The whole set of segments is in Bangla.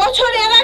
বছর এরা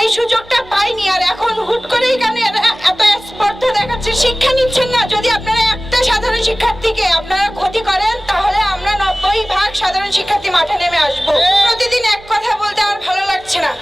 এই সুযোগটা পায়নি, আর এখন হুট করেই কেন এরা এত স্পর্ধা দেখাচ্ছে? শিক্ষা নিচ্ছেন না। যদি আপনারা একটা সাধারণ শিক্ষার্থীকে আপনারা ক্ষতি করেন, তাহলে আমরা নব্বই ভাগ সাধারণ শিক্ষার্থী মাঠে নেমে আসব। প্রতিদিন এক কথা বলতে আর ভালো লাগছে না।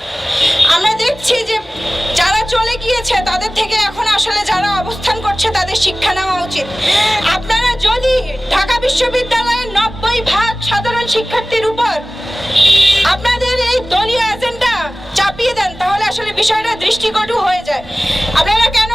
আমরা দেখছি যে যারা চলে গিয়েছে, তাদের থেকে এখন আসলে যারা অবস্থান করছে, তাদের শিক্ষা নেওয়া উচিত। আপনারা যদি ঢাকা বিশ্ববিদ্যালয়ের নব্বই ভাগ সাধারণ শিক্ষার্থীর আসলে বিষয়টা দৃষ্টিকটু হয়ে যায়। আপনারা কেন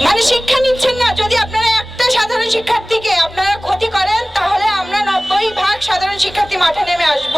মানে শিক্ষা নিচ্ছেন না? যদি আপনারা একটা সাধারণ শিক্ষার্থীকে আপনারা ক্ষতি করেন, তাহলে আমরা নব্বই ভাগ সাধারণ শিক্ষার্থী মাঠে নেমে আসব।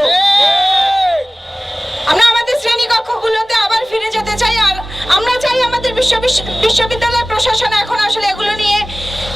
আমরা আমাদের শ্রেণি কক্ষগুলোতে আবার ফিরে যেতে চাই, আর আমরা চাই আমাদের বিশ্ব বিশ্ব- বিশ্ববিদ্যালয় প্রশাসন এখন আসলে এগুলো নিয়ে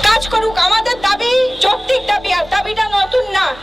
কাজ করুক। আমাদের দাবি যৌক্তিক দাবি, আর দাবিটা নতুন না।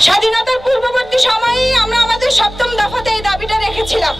স্বাধীনতার পূর্ববর্তী সময়েই আমরা আমাদের সপ্তম দফাতে এই দাবিটা রেখেছিলাম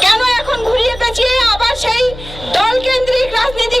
কেন এখন ঘুরিয়ে পেঁচিয়ে আবার সেই দল কেন্দ্রিক রাজনীতি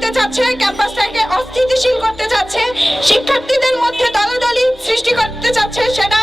ফিরিয়ে চাচ্ছে, ক্যাম্পাসটাকে অস্থিতিশীল করতে চাচ্ছে, শিক্ষার্থীদের মধ্যে দলাদলি সৃষ্টি করতে চাচ্ছে সেটা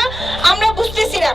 আমরা বুঝতেছি না।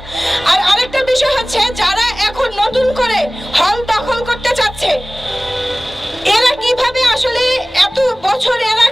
আর আরেকটা বিষয় হচ্ছে, যারা এখন নতুন করে হল দখল করতে চাচ্ছে, এরা কীভাবে আসলে এত বছর এরা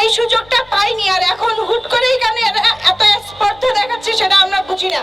এই সুযোগটা পায়নি আর এখন হুট করেই কেন এরা এত স্পর্ধা দেখাচ্ছে সেটা আমরা বুঝি না।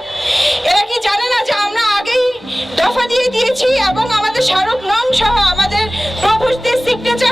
এরা কি জানে না যে আমরা আগেই দফা দিয়ে দিয়েছি এবং আমাদের স্মারক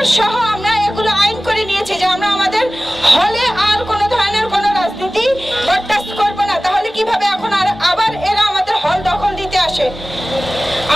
সিগনেচার সহ আমরা এগুলো আইন করে নিয়েছি যে আমরা আমাদের হলে আর কোনো ধরনের কোনো রাজনীতি বরদাস্ত করব না। তাহলে কীভাবে এখন আর আবার এরা আমাদের হল দখল দিতে আসে?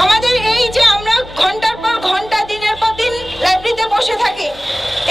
আমাদের এই যে আমরা ঘণ্টার পর ঘণ্টা, দিনের পর দিন লাইব্রেরিতে বসে থাকি,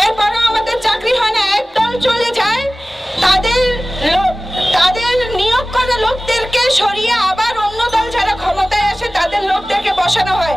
এরপরও আমাদের চাকরি হয় না। একদল চলে যায়, তাদের তাদের নিয়োগ করা লোকদেরকে সরিয়ে আবার অন্য দল যারা ক্ষমতায় আসে, তাদের লোকদেরকে বসানো হয়।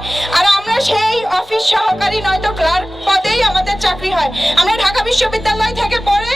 সহকারী নয়তো ক্লার্ক পদেই আমাদের চাকরি হয়। আমরা ঢাকা বিশ্ববিদ্যালয় থেকে পড়ে